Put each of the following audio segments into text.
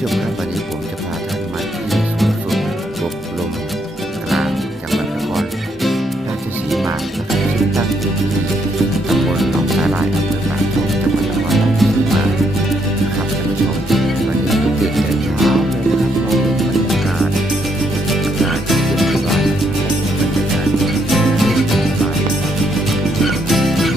ผู้ชม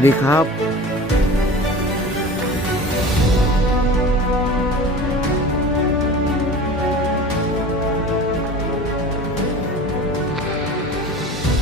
วัสดีครับ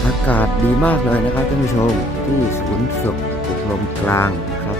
อากาศดีมากเลยนะครับท่านผู้ชมที่ศูนย์ฝึกอบรมกลางนะครับ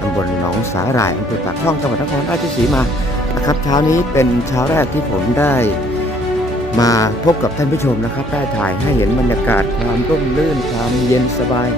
ตำบลหนองสาหร่ายอำเภอปากช่องจังหวัดนครราชสีมานะครับเช้านี้เป็นเช้าแรกที่ผมได้มาพบกับท่านผู้ชมนะครับ ได้ถ่ายให้เห็นบรรยากาศความร่มรื่นความเย็นสบาย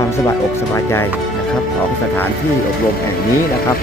ความสบายอกสบายใจนะครับ ของสถานที่อบรมแห่งนี้นะครับ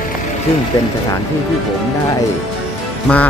ซึ่งเป็นสถานที่ที่ผมได้มา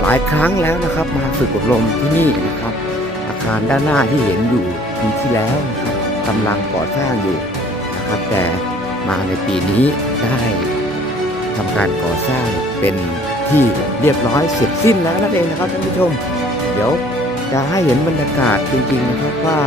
หลายครั้งแล้วนะครับ มาฝึกอบรมที่นี่นะครับ อาคารด้านหน้าที่เห็นอยู่ปีที่แล้วนะครับกำลังก่อสร้างอยู่นะครับ แต่มาในปีนี้ได้ทำการก่อสร้างเป็นที่เรียบร้อยเสร็จสิ้นแล้วนั่นเองนะครับท่านผู้ชม เดี๋ยวจะให้เห็นบรรยากาศจริงๆนะครับว่า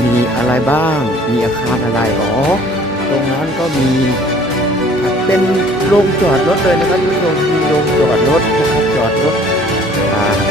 มีอะไรบ้าง มีอาคารอะไร อ๋อ ตรงนั้นก็มีเป็นโรงจอดรถเลยนะครับท่านมีโรงจอดรถนะครับจอดรถ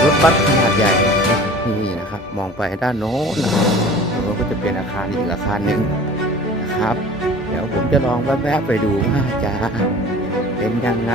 รถบัสขนาดใหญ่นี่นะครับ มองไปด้านโน้นนะครับตรงโน้นก็จะเป็นอาคารอีกอาคารหนึ่งนะครับ เดี๋ยวผมจะลองแวะๆไปดูว่าจะเป็นยังไง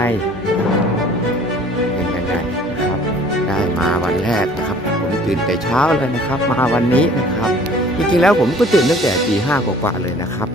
เป็นยังไงนะครับ ได้มาวันแรกนะครับ ผมตื่นแต่เช้าเลยนะครับ มาวันนี้นะครับ จริงๆแล้วผมก็ตื่นตั้งแต่ตีห้ากว่าๆเลยนะครับ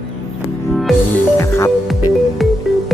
นี่นะครับเป็น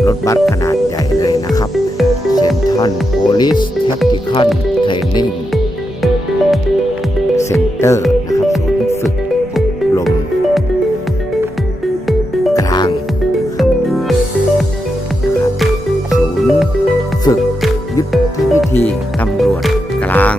รถบัสขนาดใหญ่เลยนะครับเซนทันโพลิสแท็กติคอนเทรนนิ่งเซ็นเตอร์นะครับศูนย์ฝึกอบรมกลางนะครับศูนย์ฝึกยุทธวิธีตำรวจกลาง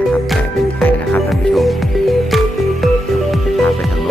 นะครับแต่เป็นไทยนะครับท่านผู้ชม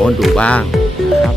โน้นดูบ้างนะครับ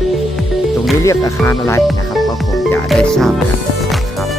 ตรงนี้เรียกอาคารอะไรนะครับก็คงจะได้ทราบกันนะครับ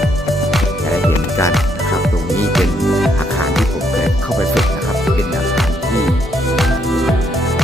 จะได้เห็นกันนะครับ ตรงนี้เป็นอาคารที่ผมเคยเข้าไปฝึกนะครับ เป็นอาคารที่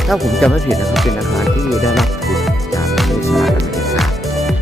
ถ้าผมจำไม่ผิดนะครับเป็นอาคารที่ได้รับทุนจากประเทศสหรัฐอเมริกา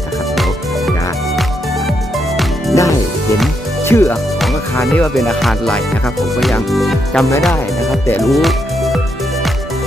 นะครับเดี๋ยวจะได้เห็นชื่อของอาคารนี้ว่าเป็นอาคารอะไรนะครับ ผมก็ยังจำไม่ได้นะครับ แต่รู้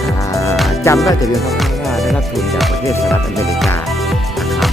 อ่าจำได้แต่เพียงคร่าวๆว่า ได้รับทุนจากประเทศสหรัฐอเมริกานะครับ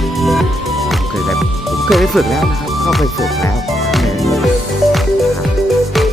ผมเคยไปผมเคยไปฝึกแล้วนะครับ เข้าไปฝึกแล้ว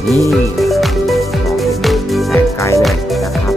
นี่มองแต่ไกลเลยนะครับ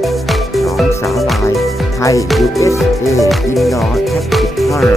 หนองสาลายไทย USA Indoor Tactical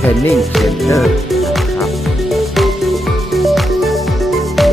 Training Center นะครับ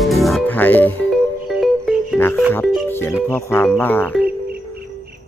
ภาษาไทยนะครับ เขียนข้อความว่า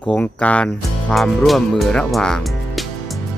โครงการ ความร่วมมือระหว่าง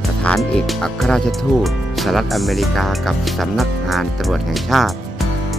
สถานเอกอัครราชทูตสหรัฐอเมริกากับสำนักงานตำรวจแห่งชาติ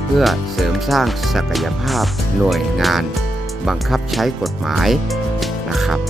เพื่อเสริมสร้างศักยภาพหน่วยงาน บังคับใช้กฎหมายนะครับ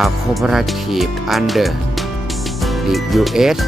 A cooperative under the U.S.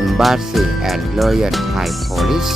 Embassy and Royal Thai Police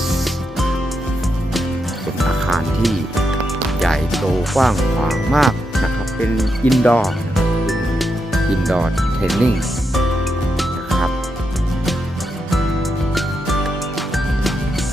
เป็นอาคารที่ โตกว้างขวางมากนะครับ เป็นอินดอร์อินดอร์เทรนนิ่งนะครับ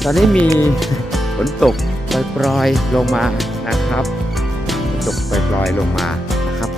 ตอนนี้มีฝนตกปล่อยๆลงมานะครับฝนตกปล่อยๆลงมานะครับ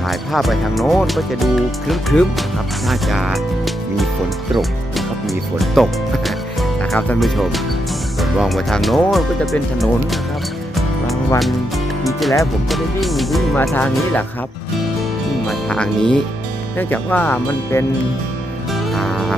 ถ่ายภาพไปทางโน้นก็จะดูครึ้มๆนะครับน่าจะมีฝนตกนะครับมีฝนตกนะครับท่านผู้ชมส่วนมองไปทางโน้นก็จะเป็นถนนนะครับ วันปีที่แล้วผมก็ได้วิ่งวิ่งมาทางนี้แหละครับวิ่งมาทางนี้ เนื่องจากว่ามันเป็นอ่า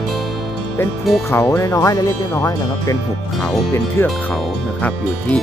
เป็นภูเขาน้อยๆเล็กๆน้อยๆนะครับ เป็นหุบเขาเป็นเทือกเขานะครับ อยู่ที่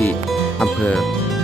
อำเภอ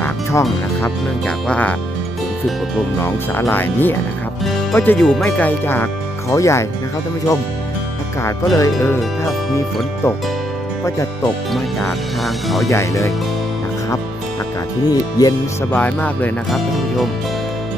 ปากช่องนะครับ เนื่องจากว่าศูนย์ฝึกอบรมหนองสาลายนี้นะครับ ก็จะอยู่ไม่ไกลจากเขาใหญ่นะครับท่านผู้ชม อากาศก็เลยเออถ้ามีฝนตก ก็จะตกมาจากทางเขาใหญ่เลย อากาศที่นี่เย็นสบายมากเลยนะครับท่านผู้ชม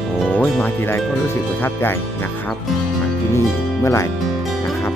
โอ้ยมาทีไรก็รู้สึกประทับใจนะครับ มาที่นี่เมื่อไหร่นะครับ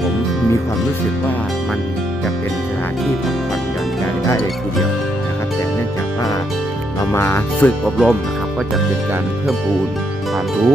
ผมมีความรู้สึกว่ามันจะเป็นสถานที่พักผ่อนหย่อนใจได้เลยทีเดียวนะครับ แต่เนื่องจากว่าเรามาฝึกอบรมนะครับ ก็จะเป็นการเพิ่มพูนความรู้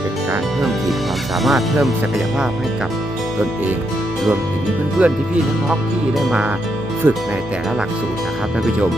เป็นการเพิ่มขีดความสามารถเพิ่มศักยภาพให้กับตนเอง รวมถึงเพื่อนๆที่พี่น้องๆที่ได้มาฝึกในแต่ละหลักสูตรนะครับท่านผู้ชม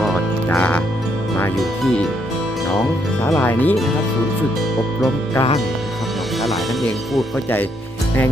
ก็จะมาอยู่ที่หน้องสาลายนี้นะครับศูนย์ฝึกอบรมกลางนะครับหนองสาลายนั่นเองพูดเข้าใจ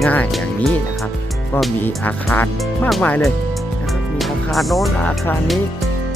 ง่ายๆอย่างนี้นะครับ ก็มีอาคารมากมายเลยนะครับมีอาคารโน้นอาคารนี้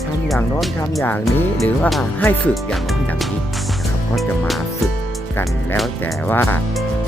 ทำอย่างโน้นทำอย่างนี้ หรือว่าให้ฝึกอย่างโน้นอย่างนี้นะครับก็จะมาฝึกกันแล้วแต่ว่า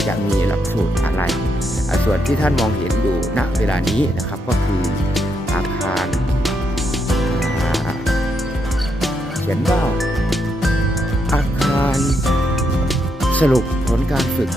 จะมีหลักสูตรอะไร ส่วนที่ท่านมองเห็นอยู่ณเวลานี้นะครับก็คือ ขียนว่า อาคารสรุปผลการฝึก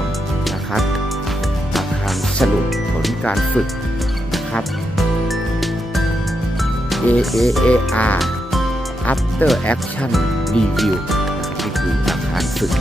2นะครับ อาคารสรุปผลการฝึกนะครับ AAAR After Action Review นะครับนี่คืออาคารฝึก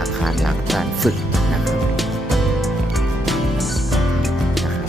อาคารหลังการฝึกนะครับนะครับ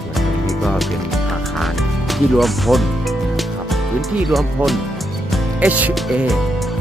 ส่วนตรงนี้ก็เป็นอาคารที่รวมพลครับ พื้นที่รวมพล HA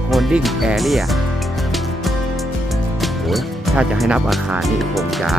Holding Area โอ้ยถ้าจะให้นับอาคารนี่คงจะ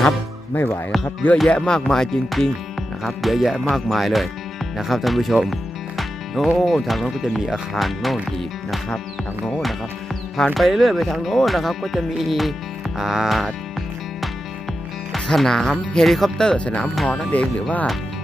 นับไม่ไหวนะครับ เยอะแยะมากมายจริง ๆนะครับ เยอะแยะมากมายเลยนะครับท่านผู้ชมโน่นทางโน้นก็จะมีอาคารโน่นอีกนะครับ ทางโน้นนะครับ ผ่านไปเรื่อยไปทางโน้นนะครับ ก็จะมีสนามเฮลิคอปเตอร์ สนามฮอนั่นเองหรือว่า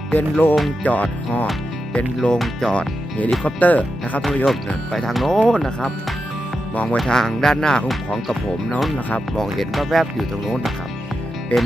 เป็นโรงจอดฮอ เป็นโรงจอดเฮลิคอปเตอร์นะครับท่านผู้ชมนะไปทางโน้นนะครับ มองไปทางด้านหน้าของของกับผมโน้นนะครับ มองเห็นแวบๆอยู่ตรงโน้นนะครับ เป็น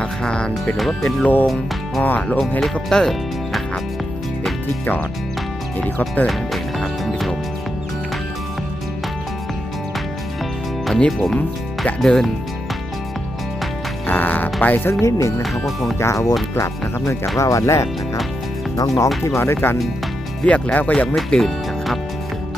อาคารเป็นหรือว่าเป็นโรงฮอโรงเฮลิคอปเตอร์นะครับ เป็นที่จอดเฮลิคอปเตอร์นั่นเองนะครับท่านผู้ชมวันนี้ผมจะเดินไปสักนิดหนึ่งนะครับ ก็คงจะวนกลับนะครับ เนื่องจากว่าวันแรกนะครับ น้องๆที่มาด้วยกันเรียกแล้วก็ยังไม่ตื่นนะครับ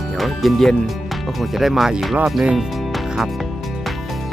เดี๋ยวเย็นๆก็คงจะได้มาอีกรอบนึงนะครับ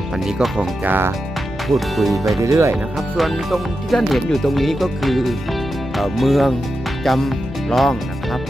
วันนี้ก็คงจะพูดคุยไปเรื่อยๆนะครับ ส่วนตรงที่ท่านเห็นอยู่ตรงนี้ก็คือเออเมืองจำลองนะครับ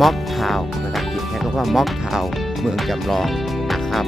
ม็อกทาวภาษาอังกฤษใช้คำว่าม็อกทาวเมืองจำลองนะครับ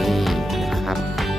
นี่นะครับ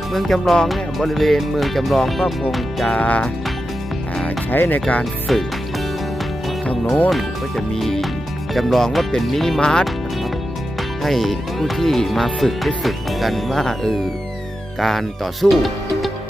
เมืองจำลองเนี่ยบริเวณเมืองจำลองก็คงจะ ช้ในการฝึกทางโน้นก็จะมีจำลองว่าเป็นมินิมาร์ทนะครับให้ผู้ที่มาฝึกได้ฝึกกันว่าเออการต่อสู้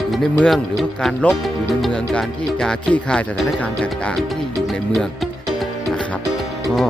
อยู่ในเมืองหรือว่าการลบอยู่ในเมืองการที่จะคลี่คายสถานการณ์ต่างๆ ที่อยู่ในเมืองนะครับ ก็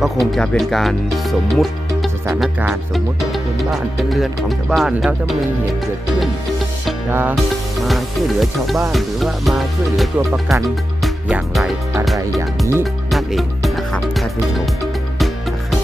ก็คงจะเป็นการสมมุติสถานการณ์ สมมุติว่าเป็นบ้านเป็นเรือนของชาวบ้านแล้วถ้ามีเหตุเกิดขึ้นจะ ช่วยเหลือชาวบ้าน หรือว่ามาช่วยเหลือตัวประกันอย่างไรอะไรอย่างนี้นั่นเองนะครับท่านผู้ชมนะครับ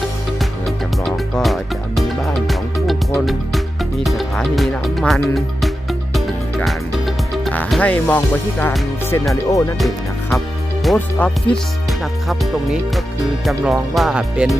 เมืองจำลองก็จะมีบ้านของผู้คนมีสถานีน้ำมันมีการให้มองไปที่การเซนาริโอนั่นเองนะครับ post office นะครับตรงนี้ก็คือจำลองว่าเป็น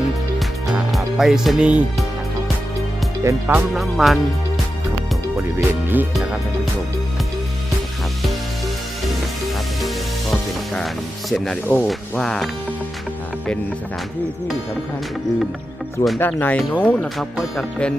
อ่าไปรษณีย์เป็นปั๊มน้ำมันนบตรงบริเวณนี้นะครับท่านผู้ชม เซนาริโอว่าเป็นสถานที่ที่สำคัญอื่นๆส่วนด้านในโน้นนะครับก็จะเป็น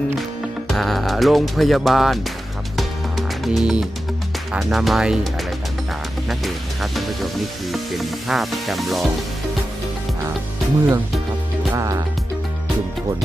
โรงพยาบาลนะครับสถานีอนามัยอะไรต่างๆนั่นเองนะครับท่านผู้ชมนี่คือเป็นภาพจำลองอเมืองนะครับหรือว่าชุมชน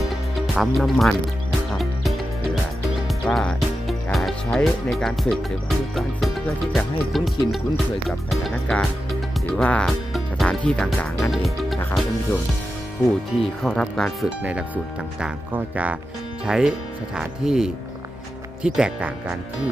ปั๊มน้ำมันนะครับเพื่อว่าจะใช้ในการฝึกหรือว่าการฝึกเพื่อที่จะให้คุ้นชินคุ้นเคยกับสถานการณ์ รือว่าสถานที่ต่างๆ นั่นเองนะครับท่านผู้ชมผู้ที่เข้ารับการฝึกในหลักสูตรต่างๆ ก็จะใช้สถานที่ที่แตกต่างกันที่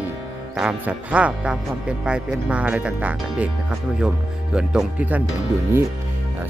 ตามสภาพตามความเป็นไปเป็นมาอะไรต่างๆนั่นเองนะครับท่านผู้ชมส่วนตรงที่ท่านเห็นอยู่นี้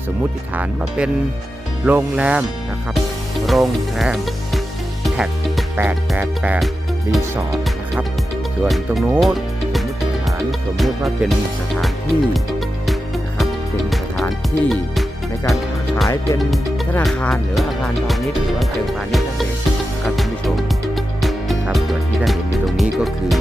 สมมุติฐานว่าเป็นโรงแรมนะครับ โรงแรมแท็ก888รีสอร์ทนะครับ ส่วนตรงโน้นสมมติฐานสมมุติว่าเป็นสถานที่ เป็นธนาคารหรืออาคารพาณิชย์หรือว่าเชิงพาณิชย์นั่นเองนะครับท่านผู้ชมครับส่วนที่ท่านเห็นอยู่ตรงนี้ก็คือ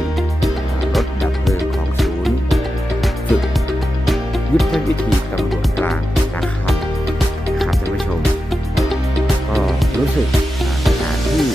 รถดับเพลิงของศูนย์ฝึกยุทธวิธีตำรวจกลางนะครับนะครับท่านผู้ชม ก็รู้สึกสถานที่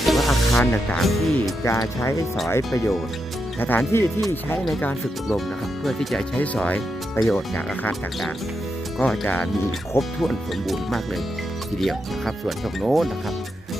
หรือว่าอาคารต่างๆที่จะใช้สอยประโยชน์ สถานที่ที่ใช้ในการฝึกอบรมนะครับ เพื่อที่จะใช้สอยประโยชน์จากอาคารต่างๆ ก็จะมีครบถ้วนสมบูรณ์มากเลยทีเดียวนะครับ ส่วนตรงโน้นนะครับ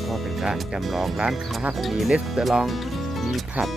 ก็เป็นการจำลองร้านค้ามีเลสเตอรองมีผับ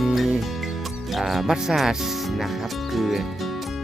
มีมัสซาจนะครับ คือ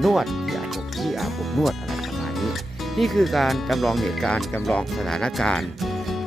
นวดที่าบอบที่อาบอบนวดอะไรประมาณนี้ นี่คือการจำลองเหตุการณ์จำลองสถานการณ์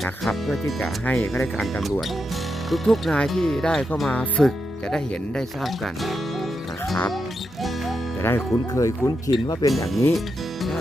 นะครับ เพื่อที่จะให้ข้าราชการตำรวจ ทุกๆนายที่ได้เข้ามาฝึกจะได้เห็นได้ทราบกันนะครับ จะได้คุ้นเคยคุ้นชินว่าเป็นอย่างนี้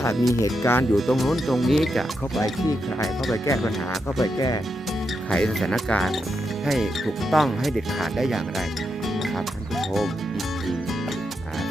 ถ้ามีเหตุการณ์อยู่ตรงโน้นตรงนี้จะเข้าไปที่ใคลายเข้าไปแก้ปัญหาเข้าไปแก้ไขสถานการณ์ให้ถูกต้องให้เด็ดขาดได้อย่างไรนะครับท่านผู้ชมนี่คือ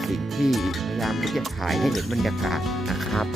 สิ่งที่พยายามที่จะถ่ายให้เห็นบรรยากาศนะครับ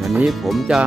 วันนี้ผมจะ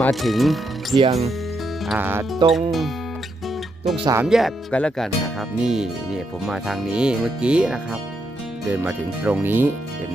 มาถึงเพียงตรงตรงสามแยกกันแล้วกันนะครับ นี่นี่ผมมาทางนี้เมื่อกี้นะครับ เดินมาถึงตรงนี้เป็น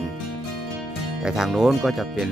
แต่ทางโน้นก็จะเป็น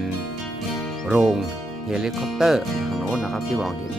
โรงเฮลิคอปเตอร์ทางโน้นนะครับที่มองเห็น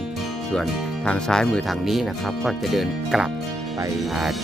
ส่วนทางซ้ายมือทางนี้นะครับ ก็จะเดินกลับไป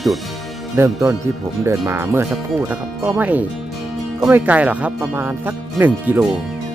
จุดเริ่มต้นที่ผมเดินมาเมื่อสักครู่นะครับ ก็ไม่ก็ไม่ไกลหรอกครับ ประมาณสัก 1 กิโล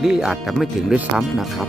นี่อาจจะไม่ถึงด้วยซ้ำนะครับ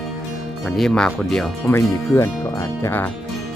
วันนี้มาคนเดียวก็ไม่มีเพื่อนก็อาจจะ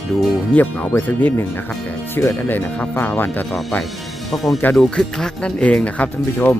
ดูเงียบเหงาไปสักนิดหนึ่งนะครับ แต่เชื่อได้เลยนะครับว่าวันต่อๆไป ก็คงจะดูคึกคักนั่นเองนะครับท่านผู้ชม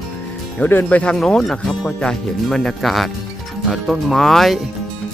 เดี๋ยวเดินไปทางโน้นนะครับก็จะเห็นบรรยากาศต้นไม้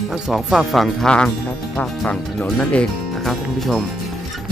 ทั้งสองฝากฝั่งทางนะครับฝากฝั่งถนนนั่นเองนะครับท่านผู้ชม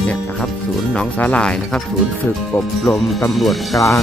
เนี่ยนะครับศูนย์หนองสาหร่ายนะครับ ศูนย์ฝึกอบรมตำรวจกลาง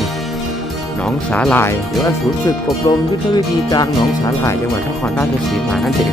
หนองสาหร่าย หรือว่าศูนย์ฝึกอบรมยุทธวิธีกลางหนองสาหร่ายจังหวัดนครราชสีมานั่นเอง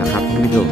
นะครับท่านผู้ชม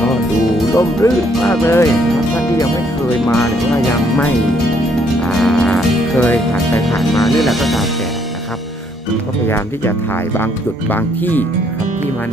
ก็ดูร่มรื่นมากเลยนะครับท่านที่ยังไม่เคยมาหรือว่ายังไม่ เคยผ่านไปผ่านมาหรืออะไรก็ตามแต่นะครับผมก็พยายามที่จะถ่ายบางจุดบางที่นะครับที่มัน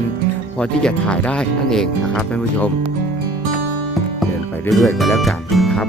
พอที่จะถ่ายได้นั่นเองนะครับท่านผู้ชม เดินไปเรื่อยๆกันแล้วกันนะครับ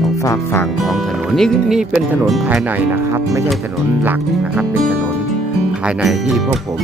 ของฝากฝั่งของถนนนี่นี่เป็นถนนภายในนะครับ ไม่ใช่ถนนหลักนะครับ เป็นถนนภายในที่พวกผม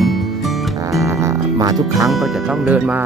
มาทุกครั้งก็จะต้องเดินมา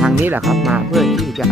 ทางนี้แหละครับมาเพื่อที่จะ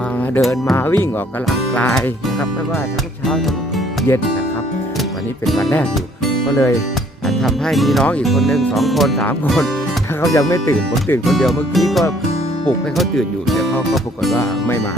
มาเดินมาวิ่งออกกำลังกายนะครับไม่ว่าทั้งเช้าทั้งเย็นนะครับ วันนี้เป็นวันแรกอยู่ ก็เลยทำให้มีน้องอีกคนหนึ่งสองคนสามคนเขายังไม่ตื่นผมตื่นคนเดียวเมื่อกี้ก็ปลุกให้เขาตื่นอยู่แต่เขาก็ปรากฏว่าไม่มา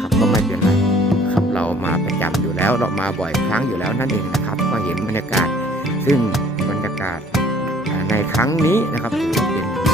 ครับก็ไม่เป็นไรครับเรามาประจำอยู่แล้วเรามาบ่อยครั้งอยู่แล้วนั่นเองนะครับ ก็เห็นบรรยากาศ ซึ่งบรรยากาศในครั้งนี้นะครับเป็น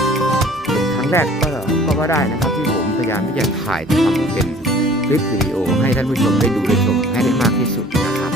แรกก็ก็ว่าได้นะครับที่ผมพยายามที่จะถ่ายทำเป็นคลิปวิดีโอ ให้ท่านผู้ชมได้ดูได้ชมให้ได้มากที่สุดนะครับ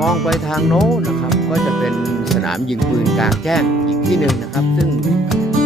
มองไปทางโน้นนะครับก็จะเป็นสนามยิงปืนกลางแจ้งอีกที่หนึ่งนะครับ ซึ่ง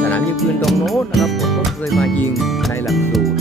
สนามยิงปืนตรงโน้นนะครับผมก็เคยมายิงในหลักสูตร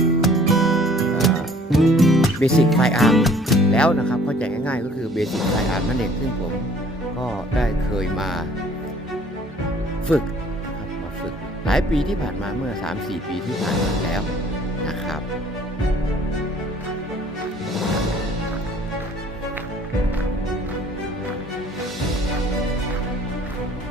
เบสิกไฟอาร์ม แล้วนะครับเข้าใจง่ายๆ ก็คือเบสิกไฟอาร์ตนั่นเองซึ่งผมก็ได้เคยมาฝึกนะครับมาฝึกหลายปีที่ผ่านมาเมื่อ 3-4 ปีที่ผ่านมาแล้วนะครับ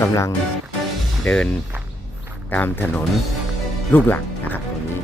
กำลังเดินตามถนนลูกหลังนะครับตรงนี้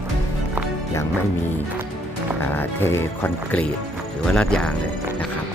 ยังไม่มีเทคอนกรีตหรือว่าลาดยางเลยนะครับ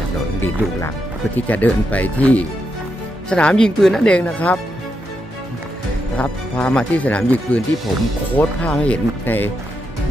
ถนนดินลูกหลังเพื่อที่จะเดินไปที่สนามยิงปืนนั่นเองนะครับนะครับพามาที่สนามยิงปืนที่ผมโค้ดภาพให้เห็นใน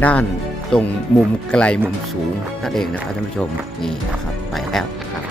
ด้านตรงมุมไกลมุมสูงนั่นเองนะครับท่านผู้ชมนี่นะครับไปแล้วครับ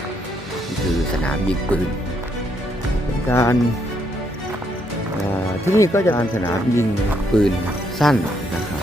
นี่คือสนามยิงปืน การที่นี่ก็จะการสนามยิงปืนสั้นนะครับ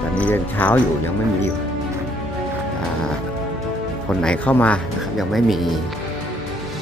ตอนนี้ยังเช้าอยู่ยังไม่มีคนไหนเข้ามานะครับยังไม่มี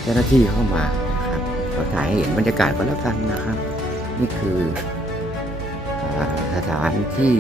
เจ้าหน้าที่เข้ามานะครับก็ถ่ายให้เห็นบรรยากาศก็แล้วกันนะครับ นี่คือสถานที่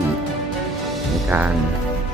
ในการ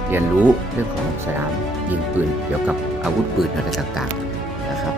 เรียนรู้เรื่องของสนามยิงปืนเกี่ยวกับอาวุธปืนอะไรต่างๆนะครับ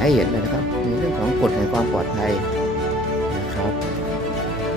ให้เห็นเลยนะครับมีเรื่องของกฎแห่งความปลอดภัยนะครับ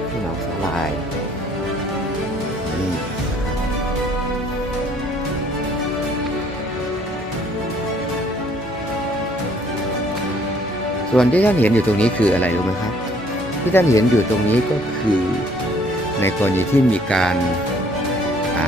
ที่หนองสาลายนี่ส่วนที่ท่านเห็นอยู่ตรงนี้คืออะไรรู้ไหมครับ ที่ท่านเห็นอยู่ตรงนี้ก็คือในกรณีที่มีการ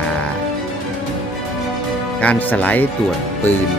าการสไลด์ตรวจปืน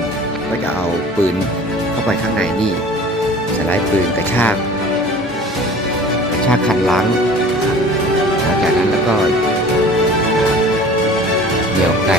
ก็จะเอาปืน ไปข้างในนี่ สไลด์ปืนกระชากกระชากคันล้างหลังจากนั้นแล้วก็เหยี่ยวไก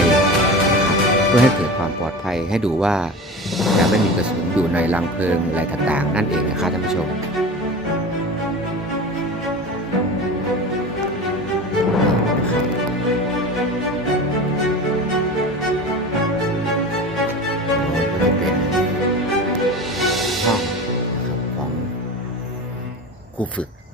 เพื่อให้เกิดความปลอดภัยให้ดูว่าจะไม่มีกระสุนอยู่ในรังเพลิงอะไรต่างๆ นั่นเองนะครับท่านผู้ชม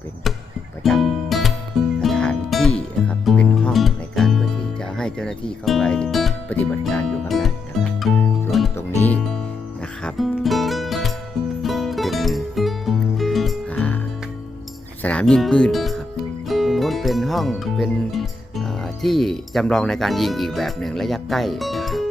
เป็นประจำสถานที่นะครับเป็นห้องในการเพื่อที่จะให้เจ้าหน้าที่เข้าไปปฏิบัติการอยู่ข้างในนะครับส่วนตรงนี้นะครับ เป็นสนามยิงปืนครับตรงโน้นเป็นห้องเป็นที่จำลองในการยิงอีกแบบหนึ่งระยะใกล้นะครับ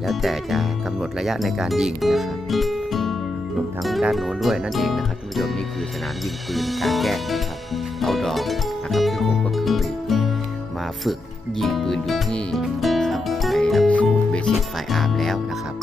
แล้วแต่จะกำหนดระยะในการยิงนะครับ รวมทั้งด้านโน้นด้วยนั่นเองนะครับท่านผู้ชมนี่คือสนามยิงปืนกางแจ้นะครับเอาดอกนะครับซึ่ผมก็เคยมาฝึกยิงปืนอยู่ที่นะครับในหลักสูตรเบสิกไฟอาร์มแล้วนะครับ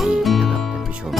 นี่นะครับท่านผู้ชม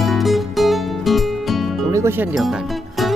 ตรงนี้ก็เช่นเดียวกัน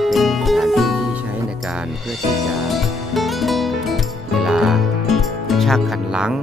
เป็นสถานที่ที่ใช้ในการเพื่อที่จะเวลาชากคันล้าง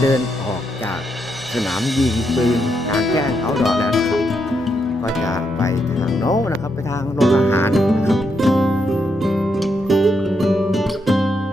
เดินออกจากสนามยิงปืนกลางแจ้งเขาดอกแล้วนะครับ ก็จะไปทางโน้นนะครับ ไปทางโรงอาหารนะครับ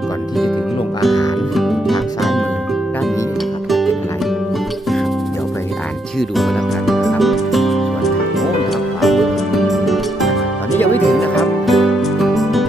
ก่อนที่จะถึงโรงอาหารทางซ้ายมือด้านนี้นะครับเป็นอะไร เดี๋ยวไปอ่านชื่อดูกันแล้วกันนะครับ ส่วนทางโน้นทางขวามือตอนนี้ยังไม่ถึงนะครับ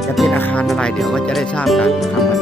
จะเป็นอาคารอะไรเดี๋ยวก็จะได้ทราบกันครับ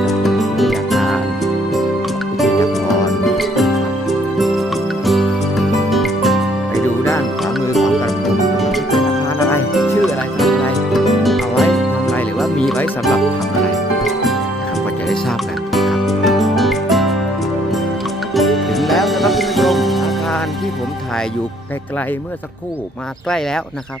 เมื่อสักครู่มาใกล้แล้วนะครับ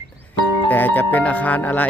แต่จะเป็นอาคารอะไร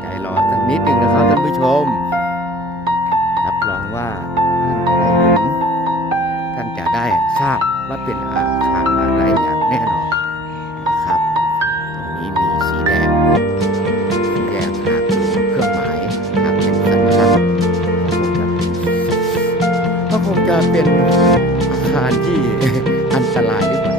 ใจรอสักนิดหนึ่งนะครับท่านผู้ชม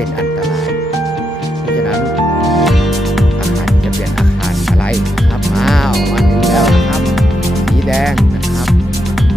เป็นอันตราย เพราะฉะนั้นอาหารจะเป็นอาหารอะไรนะครับมาออกมาถึงแล้วนะครับสีแดงนะครับ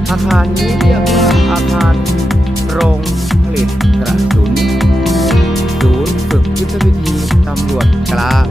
อาคารนี้เรียกว่าอาคารโรงผลิตกระสุนศูนย์ฝึกยุทธวิธีตำรวจกลาง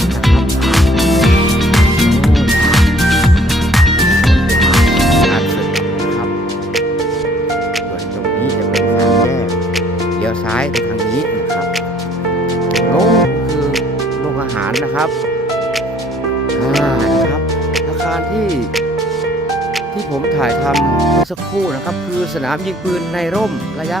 สักครู่นะครับ คือสนามยิงปืนในร่มระยะ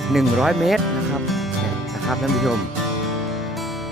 100 เมตรนะครับนะครับท่านผู้ชม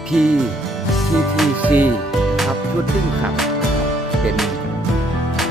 P TTC นะครับชุดตึ้งขับ เป็น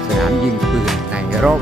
สนามยิงปืนในร่ม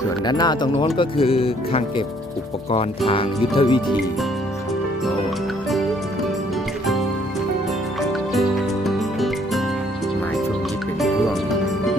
ส่วนด้านหน้าตรงโน้นก็คือคลังเก็บอุปกรณ์ทางยุทธวิธีมาช่วงนี้เป็นช่วง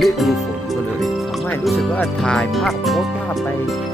ฤดูฝนก็เลยทำให้รู้สึกว่าถ่ายภาพโพสต์ภาพไป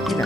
ที่ไหน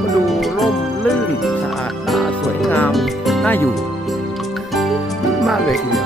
ก็ดูร่มลื่นสะอาดตาสวยงามน่าอยู่ มากเลยทีเดียว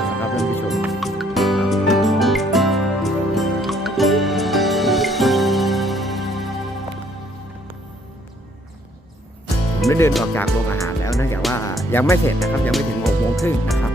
เดินออกจากโรงอาหารแล้วเนื่องจากว่ายังไม่เสร็จนะครับ ยังไม่ถึงหกโมงครึ่งนะครับ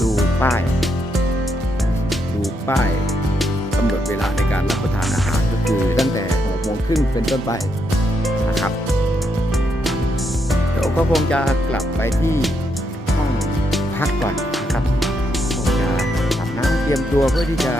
ดูป้าย ดูป้ายกำหนดเวลาในการรับประทานอาหารก็คือตั้งแต่หกโมงครึ่งเป็นต้นไปนะครับเดี๋ยวก็คงจะกลับไปที่ห้องพักก่อนนะครับคงจะอาบน้ำเตรียมตัวเพื่อที่จะ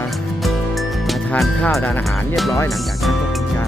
มาทานข้าวทานอาหารเรียบร้อยหลังจากนั้นก็คงจะ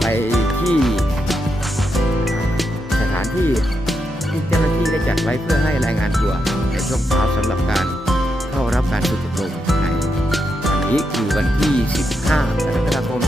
ไปที่ ที่ที่เจ้าหน้าที่ได้จัดไว้เพื่อให้รายงานตัวในช่วงเช้าสำหรับการเข้ารับการฝึกอบรมในวันนี้คือวันที่ 15กรกฎาคม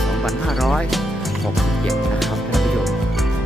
2567 นะครับท่านผู้ชม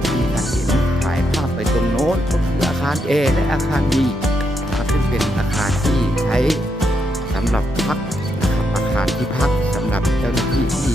ที่ท่านเห็นถ่ายภาพไปตรงโน้นก็คืออาคาร A และอาคาร B นะครับซึ่งเป็นอาคารที่ใช้สำหรับพักนะครับอาคารที่พักสำหรับเจ้าหน้าที่ที่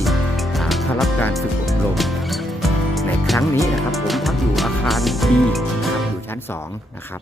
อ่าเข้ารับการฝึกอบรม ครั้งนี้นะครับผมพักอยู่อาคาร B นะครับอยู่ชั้น2นะครับ